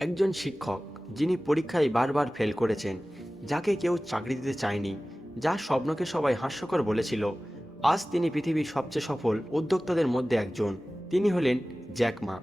একজন শিক্ষক যিনি পরীক্ষায় বারবার ফেল করেছেন, যাকে কেউ চাকরি দিতে চায়নি যার স্বপ্নকে সবাই হাস্যকর বলেছিল, আজ তিনি পৃথিবীর সবচেয়ে সফল উদ্যোক্তাদের মধ্যে একজন। তিনি হলেন জ্যাকমা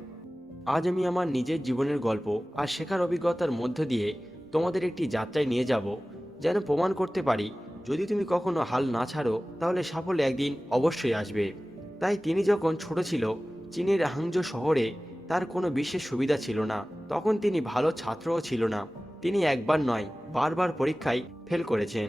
আজ আমি আমার নিজের জীবনের গল্প আর শেখার অভিজ্ঞতার মধ্য দিয়ে তোমাদের একটি যাত্রায় নিয়ে যাব, যেন প্রমাণ করতে পারি, যদি তুমি কখনো হাল না ছাড়ো, তাহলে সাফল্য একদিন অবশ্যই আসবে। তাই তিনি যখন ছোট ছিল, চীনের হাংজো শহরে তার কোনো বিশেষ সুবিধা ছিল না। তখন তিনি ভালো ছাত্রও ছিল না। তিনি একবার নয়, বারবার পরীক্ষায় ফেল করেছেন।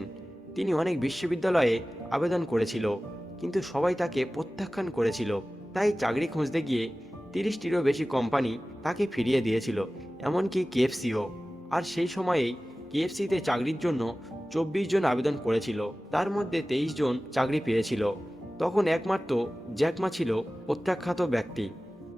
তিনি অনেক বিশ্ববিদ্যালয়ে আবেদন করেছিল, কিন্তু সবাই তাকে প্রত্যাখ্যান করেছিল। তাই চাকরি খুঁজতে গিয়ে তিরিশটিরও বেশি কোম্পানি তাকে ফিরিয়ে দিয়েছিল, এমনকি কেএফসিও। আর সেই সময়েই কেএফসিতে চাকরির জন্য চব্বিশ জন আবেদন করেছিল, তার মধ্যে তেইশ জন চাকরি পেয়েছিল। তখন একমাত্র জ্যাকমা ছিল প্রত্যাখ্যাত ব্যক্তি।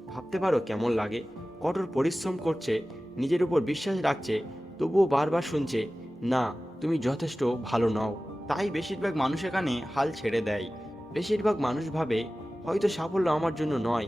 ভাবতে পারো কেমন লাগে? কঠোর পরিশ্রম করছে, নিজের উপর বিশ্বাস রাখছে, তবুও বারবার শুনছে, না, তুমি যথেষ্ট ভালো নও। তাই বেশিরভাগ মানুষ এখানে হাল ছেড়ে দেয়। বেশিরভাগ মানুষ ভাবে, হয়তো সাফল্য আমার জন্য নয়।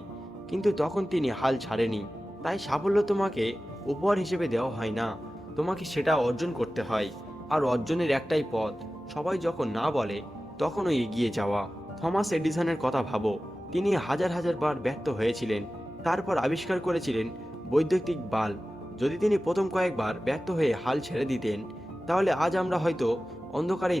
কিন্তু তখন তিনি হাল ছাড়েনি। তাই সাফল্য তোমাকে উপহার হিসেবে দেওয়া হয় না। তোমাকে সেটা অর্জন করতে হয়। আর অর্জনের একটাই পথ, সবাই যখন না বলে, তখনও এগিয়ে যাওয়া। থমাস এডিসনের কথা ভাবো, তিনি হাজার হাজার বার ব্যর্থ হয়েছিলেন। তারপর আবিষ্কার করেছিলেন বৈদ্যুতিক বাল্ব। যদি তিনি প্রথম কয়েকবার ব্যর্থ হয়ে হাল ছেড়ে দিতেন, তাহলে আজ আমরা হয়তো অন্ধকারেই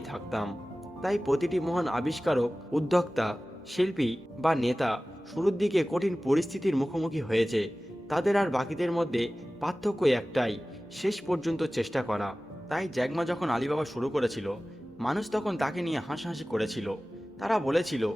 থাকতাম। তাই প্রতিটি মহান আবিষ্কারক, উদ্যোক্তা, শিল্পী বা নেতা শুরুর দিকে কঠিন পরিস্থিতির মুখোমুখি হয়েছে। তাদের আর বাকিদের মধ্যে পার্থক্য একটাই, শেষ পর্যন্ত চেষ্টা করা। তাই জ্যাকমা যখন আলিবাবা শুরু করেছিল, মানুষ তখন তাকে নিয়ে হাসাহাসি করেছিল। তারা বলেছিল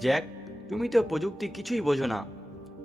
জ্যাক তুমি তো প্রযুক্তি কিছুই বোঝো না।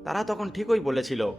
তারা তখন ঠিকই বলেছিল।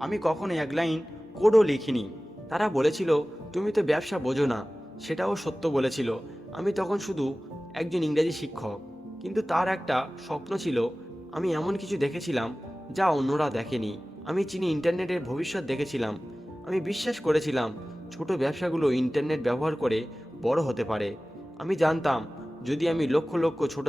আমি কখনো এক লাইন কোডও লিখিনি। তারা বলেছিল, তুমি তো ব্যবসা বোঝো না। সেটাও সত্য বলেছিল। আমি তখন শুধু একজন ইংরেজি শিক্ষক। কিন্তু তার একটা স্বপ্ন ছিল, আমি এমন কিছু দেখেছিলাম যা অন্যরা দেখেনি। আমি চিনি ইন্টারনেটের ভবিষ্যৎ দেখেছিলাম। আমি বিশ্বাস করেছিলাম ছোট ব্যবসাগুলো ইন্টারনেট ব্যবহার করে বড় হতে পারে। আমি জানতাম, যদি আমি লক্ষ লক্ষ ছোট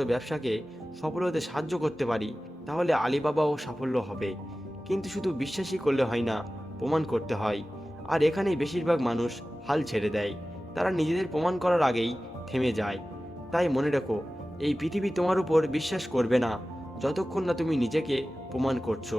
ব্যবসাকে সফল হতে সাহায্য করতে পারি তাহলে আলিবাবাও সাফল্য হবে। কিন্তু শুধু বিশ্বাসই করলে হয় না, প্রমাণ করতে হয়। আর এখানেই বেশিরভাগ মানুষ হাল ছেড়ে দেয়। তারা নিজেদের প্রমাণ করার আগেই থেমে যায়। তাই মনে রেখো, এই পৃথিবী তোমার উপর বিশ্বাস করবে না, যতক্ষণ না তুমি নিজেকে প্রমাণ করছ।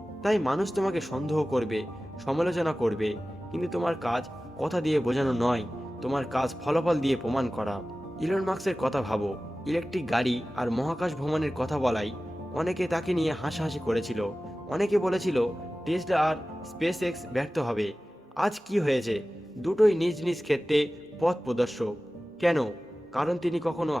তাই মানুষ তোমাকে সন্দেহ করবে, সমালোচনা করবে, কিন্তু তোমার কাজ কথা দিয়ে বোঝানো নয়, তোমার কাজ ফলাফল দিয়ে প্রমাণ করা। ইলন মার্কসের কথা ভাবো, ইলেকট্রিক গাড়ি আর মহাকাশ ভ্রমণের কথা বলাই অনেকে তাকে নিয়ে হাসাহাসি করেছিল। অনেকে বলেছিল টেসলা আর স্পেস এক্স ব্যর্থ হবে। আজ কি হয়েছে? দুটোই নিজ নিজ ক্ষেত্রে পথ প্রদর্শক। কেন? কারণ তিনি কখনো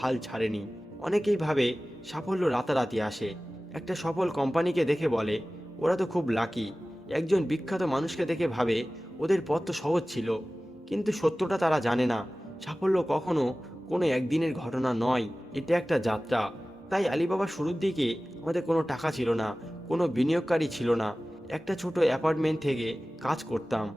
হাল ছাড়েনি। অনেকেই ভাবে সাফল্য রাতারাতি আসে। একটা সফল কোম্পানিকে দেখে বলে, ওরা তো খুব লাকি। একজন বিখ্যাত মানুষকে দেখে ভাবে, ওদের পথ তো সহজ ছিল। কিন্তু সত্যটা তারা জানে না। সাফল্য কখনো কোনো একদিনের ঘটনা নয়। এটা একটা যাত্রা। তাই আলিবাবা শুরুর দিকে আমাদের কোনো টাকা ছিল না, কোনো বিনিয়োগকারী ছিল না। একটা ছোট অ্যাপার্টমেন্ট থেকে কাজ করতাম।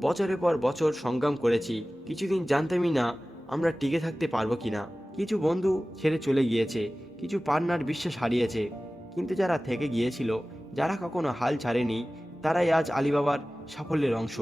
বছরের পর বছর সংগ্রাম করেছি। কিছুদিন জানতামই না আমরা টিকে থাকতে পারব কিনা। কিছু বন্ধু ছেড়ে চলে গিয়েছে, কিছু পার্টনার বিশ্বাস হারিয়েছে। কিন্তু যারা থেকে গিয়েছিল, যারা কখনো হাল ছাড়েনি, তারাই আজ আলিবাবার সাফল্যের অংশ।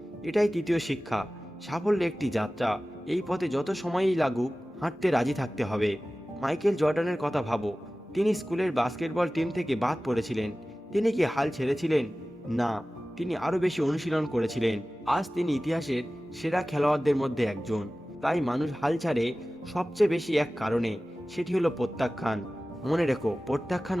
এটাই তৃতীয় শিক্ষা। সাফল্য একটি যাত্রা। এই পথে যত সময়ই লাগুক, হাঁটতে রাজি থাকতে হবে। মাইকেল জর্ডানের কথা ভাবো। তিনি স্কুলের বাস্কেটবল টিম থেকে বাদ পড়েছিলেন। তিনি কি হাল ছেড়েছিলেন? না, তিনি আরও বেশি অনুশীলন করেছিলেন। আজ তিনি ইতিহাসের সেরা খেলোয়াড়দের মধ্যে একজন। তাই মানুষ হাল ছাড়ে সবচেয়ে বেশি এক কারণে, সেটি হলো প্রত্যাখ্যান। মনে রেখো, প্রত্যাখ্যান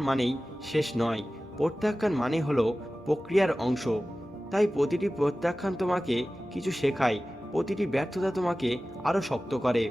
মানেই শেষ নয়। প্রত্যাখ্যান মানে হলো প্রক্রিয়ার অংশ। তাই প্রতিটি প্রত্যাখ্যান তোমাকে কিছু শেখায়, প্রতিটি ব্যর্থতা তোমাকে আরও শক্ত করে।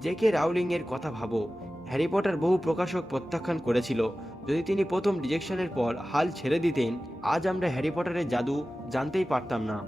জেকে রাউলিংয়ের কথা ভাবো। হ্যারি পটার বহু প্রকাশক প্রত্যাখ্যান করেছিল। যদি তিনি প্রথম রিজেকশনের পর হাল ছেড়ে দিতেন, আজ আমরা হ্যারি পটারের জাদু জানতেই পারতাম না।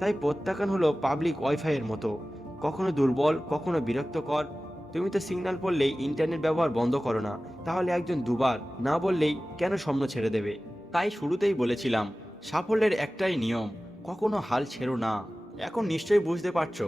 তাই প্রত্যাখ্যান হলো পাবলিক ওয়াইফাইয়ের মতো। কখনো দুর্বল, কখনো বিরক্তকর। তুমি তো সিগন্যাল পড়লেই ইন্টারনেট ব্যবহার বন্ধ করো না। তাহলে একজন দুবার না বললেই কেন স্বপ্ন ছেড়ে দেবে? তাই শুরুতেই বলেছিলাম, সাফল্যের একটাই নিয়ম, কখনো হাল ছেড়ো না। এখন নিশ্চয়ই বুঝতে পারছ,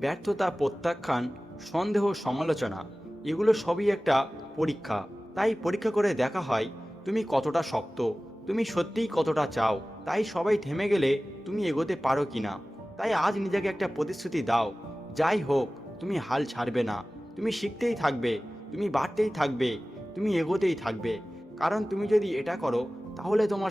ব্যর্থতা প্রত্যাখ্যান সন্দেহ সমালোচনা। এগুলো সবই একটা পরীক্ষা। তাই পরীক্ষা করে দেখা হয়, তুমি কতটা শক্ত, তুমি সত্যিই কতটা চাও, তাই সবাই থেমে গেলে তুমি এগোতে পারো কিনা। তাই আজ নিজেকে একটা প্রতিশ্রুতি দাও, যাই হোক, তুমি হাল ছাড়বে না, তুমি শিখতেই থাকবে, তুমি বাড়তেই থাকবে, তুমি এগোতেই থাকবে। কারণ তুমি যদি এটা করো, তাহলে তোমার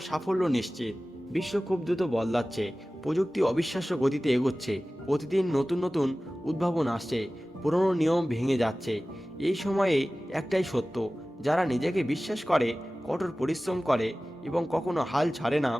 সাফল্য নিশ্চিত। বিশ্ব খুব দ্রুত বদলাচ্ছে, প্রযুক্তি অবিশ্বাস্য গতিতে এগোচ্ছে, প্রতিদিন নতুন নতুন উদ্ভাবন আসছে, পুরনো নিয়ম ভেঙে যাচ্ছে। এই সময়ে একটাই সত্য, যারা নিজেকে বিশ্বাস করে, কঠোর পরিশ্রম করে এবং কখনো হাল ছাড়ে না,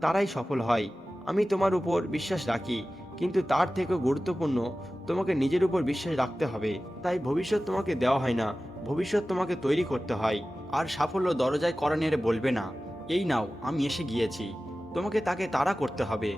তারাই সফল হয়। আমি তোমার উপর বিশ্বাস রাখি, কিন্তু তার থেকেও গুরুত্বপূর্ণ, তোমাকে নিজের উপর বিশ্বাস রাখতে হবে। তাই ভবিষ্যৎ তোমাকে দেওয়া হয় না, ভবিষ্যৎ তোমাকে তৈরি করতে হয়, আর সাফল্য দরজায় করা নেড়ে বলবে না। এই নাও, আমি এসে গিয়েছি। তোমাকে তাকে তাড়া করতে হবে,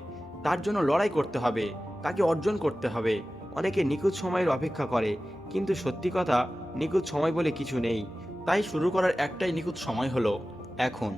তার জন্য লড়াই করতে হবে, তাকে অর্জন করতে হবে। অনেকে নিখুঁত সময়ের অপেক্ষা করে, কিন্তু সত্যি কথা, নিখুঁত সময় বলে কিছু নেই। তাই শুরু করার একটাই নিখুঁত সময় হলো, এখন।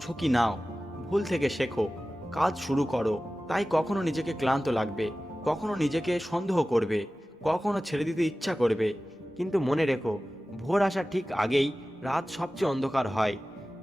ঝুঁকি নাও, ভুল থেকে শেখো, কাজ শুরু করো। তাই কখনো নিজেকে ক্লান্ত লাগবে, কখনো নিজেকে সন্দেহ করবে, কখনো ছেড়ে দিতে ইচ্ছা করবে। কিন্তু মনে রেখো, ভোর আসার ঠিক আগেই রাত সবচেয়ে অন্ধকার হয়।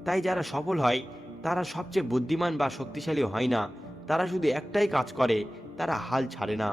তাই যারা সফল হয়, তারা সবচেয়ে বুদ্ধিমান বা শক্তিশালী হয় না। তারা শুধু একটাই কাজ করে, তারা হাল ছাড়ে না।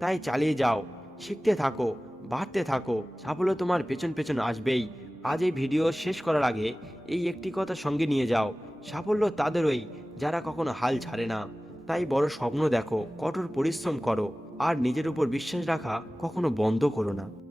তাই চালিয়ে যাও। শিখতে থাকো, বাড়তে থাকো। সাফল্য তোমার পেছন পেছন আসবেই। আজ এই ভিডিও শেষ করার আগে এই একটি কথা সঙ্গে নিয়ে যাও। সাফল্য তাদেরই, যারা কখনো হাল ছাড়ে না। তাই বড় স্বপ্ন দেখো, কঠোর পরিশ্রম করো। আর নিজের উপর বিশ্বাস রাখা কখনো বন্ধ করো না।